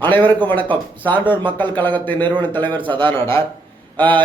அனைவருக்கும் வணக்கம். சான்றோர் மக்கள் கழகத்தின் நிறுவன தலைவர் சதாநாடார்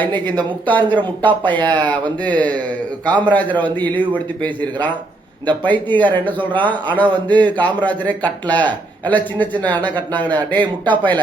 இன்னைக்கு இந்த முக்தாருங்கிற முட்டா பையன் வந்து காமராஜரை வந்து இழிவுபடுத்தி பேசியிருக்கிறான். இந்த பைத்தியக்காரன் என்ன சொல்றான்? ஆனா வந்து காமராஜரே கட்டல. எல்லாம் சின்ன சின்ன அணை கட்டினாங்கண்ணா. டேய் முட்டா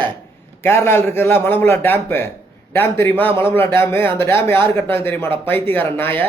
கேரளாவில் இருக்கிறதுல மலமுலா டேம்ப்பு. டேம் தெரியுமா? மலமுலா டேமு. அந்த டேம் யார் கட்டினாங்க தெரியுமாடா? பைத்தியக்காரன் நாய.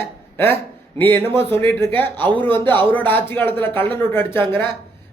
ஆ? நீ என்னமோ சொல்லிட்டு இருக்க. அவர் வந்து அவரோட ஆட்சி காலத்துல கள்ள நோட்டு அடிச்சாங்கிற.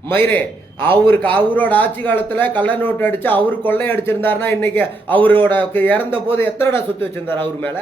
மயிரே அவருக்கு அவரோட ஆட்சி காலத்தில் கள்ள நோட்டு அடித்து அவர் கொள்ளை அடிச்சிருந்தாருன்னா இன்றைக்கி அவரோட இறந்த போது எத்தனைடா சொத்து வச்சிருந்தாரு அவர் மேலே?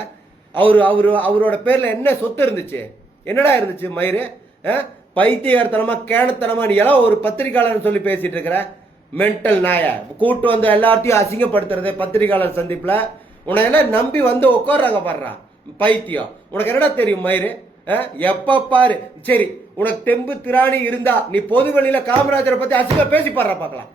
அவர் அவர் அவரோட பேரில் என்ன சொத்து இருந்துச்சு? என்னடா இருந்துச்சு மயிறு ஆ? கேணத்தனமாக நீ எல்லாம் ஒரு பத்திரிக்கையாளர்னு சொல்லி பேசிகிட்டு இருக்கிற மென்டல் நாய. கூட்டு வந்து எல்லாத்தையும் அசிங்கப்படுத்துறது பத்திரிக்கையாளர் சந்திப்பில். உன்னை என்ன நம்பி வந்து உட்கார்றாங்க பாடுறான் பைத்தியம். உனக்கு என்னடா தெரியும் மயிறு எப்ப பாரு. சரி உனக்கு தெம்பு திராணி இருந்தா நீ பொது வெளியில காமராஜரை பத்தி அசிங்க பேசி பாடுற பார்க்கலாம்.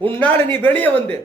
உன்னால நீ வெளியே வந்து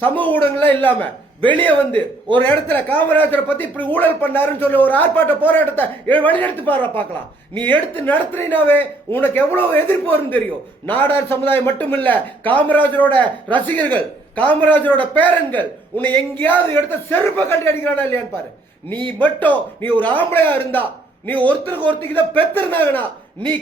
சமூக ஊடகங்கள்லாம் இல்லாம வெளியே வந்து ஒரு இடத்துல காமராஜரை பத்தி இப்படி ஊழல் பண்ணாருன்னு சொல்லி ஒரு ஆர்ப்பாட்ட போராட்டத்தை எ- வழிநடத்தி பாடுற பார்க்கலாம். நீ எடுத்து நடத்துறீனாவே உனக்கு எவ்வளவு எதிர்ப்பு வரும் தெரியும். நாடார் சமுதாயம் மட்டும் இல்ல காமராஜரோட ரசிகர்கள் காமராஜரோட பேரன்கள் உன்னை எங்கேயாவது எடுத்த செருப்பை கட்டி அடிக்கிறானா இல்லையான்னு பாரு. நீ மட்டும் நீ ஒரு ஆம்பளையா இருந்தா நீ ஒருத்தருக்கு ஒருத்தருக்கு தான் பெத்திருந்தாங்கண்ணா நீ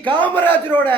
காமராஜரோட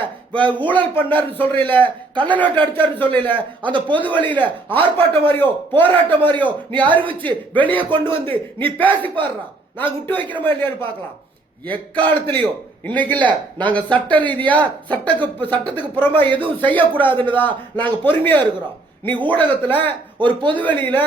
ஊழல் பண்ணாருன்னு சொல்றீல கள்ள நோட்டு அடிச்சாருன்னு சொல்லல அந்த பொது வழியில ஆர்ப்பாட்டம் மாதிரியோ போராட்டம் மாதிரியோ நீ அறிவிச்சு வெளியே கொண்டு வந்து நீ பேசி பாடுறா நாங்க விட்டு வைக்கிறோமா இல்லையான்னு பார்க்கலாம். எக்காலத்திலையும் இன்னைக்கு இல்ல. நாங்க சட்ட ரீதியா சட்டக்கு சட்டத்துக்கு புறமா எதுவும் செய்யக்கூடாதுன்னு தான் நாங்க பொறுமையா இருக்கிறோம். நீ ஊடகத்துல ஒரு பொது வெளியில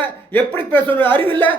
எப்படி பேசணும் அறிவில்லை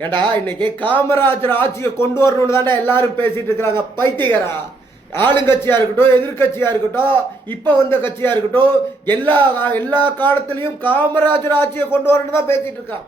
ஏண்டா இன்னைக்கு காமராஜர் ஆட்சியை கொண்டு வரணும்னு தாண்டா எல்லாரும் பேசிட்டு இருக்கிறாங்க. பைத்தியகரா ஆளுங்கட்சியா இருக்கட்டும் எதிர்க்கட்சியா இருக்கட்டும் இப்ப வந்த கட்சியா இருக்கட்டும் எல்லா எல்லா காலத்திலையும் காமராஜர் ஆட்சியை கொண்டு வரணும்னு தான் பேசிட்டு இருக்கான்.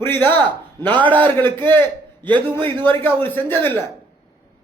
புரியுதா? நாடார்களுக்கு எதுவுமே இதுவரைக்கும் அவர் செஞ்சதில்லை.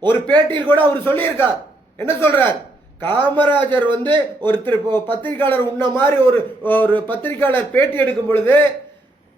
ஒரு பேட்டியில் கூட அவர் சொல்லியிருக்கார். என்ன சொல்றார்? காமராஜர் வந்து ஒருத்தர் பத்திரிகையாளர் பத்திரிக்கையாளர் உன்ன மாதிரி ஒரு ஒரு பத்திரிக்கையாளர் பேட்டி எடுக்கும் பொழுது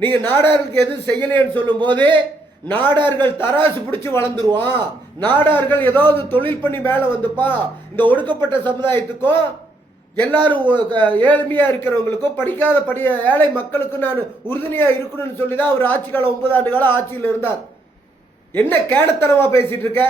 நீங்க நாடார்களுக்கு எதுவும் செய்யலைன்னு சொல்லும்போது நாடார்கள் தராசு பிடிச்சி வளர்ந்துருவான். நாடார்கள் ஏதாவது தொழில் பண்ணி மேலே வந்துப்பா. இந்த ஒடுக்கப்பட்ட சமுதாயத்துக்கும் எல்லாரும் ஏழ்மையாக ஏழ்மையா இருக்கிறவங்களுக்கும் படிக்காத படிய ஏழை மக்களுக்கும் நான் உறுதுணையா இருக்கணும்னு சொல்லி தான் அவர் ஆட்சி காலம் ஒன்பது ஆண்டு காலம் ஆட்சியில் இருந்தார். என்ன கேடத்தனமா பேசிட்டு இருக்க?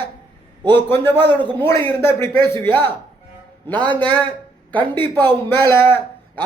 ஓ கொஞ்சமாவது உனக்கு மூளை இருந்தா இப்படி பேசுவியா? நாங்க கண்டிப்பா உன் மேலே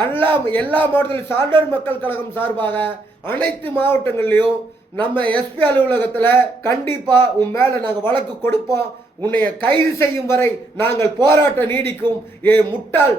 எல்லா எல்லா மாவட்டத்திலும் சான்றோர் மக்கள் கழகம் சார்பாக அனைத்து மாவட்டங்கள்லையும் நம்ம எஸ்பி அலுவலகத்தில் கண்டிப்பாக உன் மேலே நாங்கள் வழக்கு கொடுப்போம். உன்னைய கைது செய்யும் வரை நாங்கள் போராட்டம் நீடிக்கும். ஏ முட்டாள்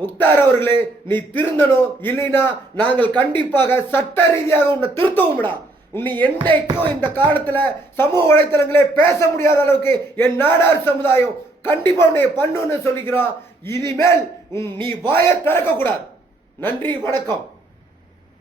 முக்தார் அவர்களே நீ திருந்தணும். இல்லைனா நாங்கள் கண்டிப்பாக சட்ட ரீதியாக உன்னை திருத்தவும்டா. உன்னை என்னைக்கும் இந்த காலத்தில் சமூக வலைத்தளங்களே பேச முடியாத அளவுக்கு என் நாடார் சமுதாயம் கண்டிப்பா உன்னை பண்ணுன்னு சொல்லிக்கிறோம் இனிமேல் நீ வாயை திறக்க கூடாது நன்றி வணக்கம்.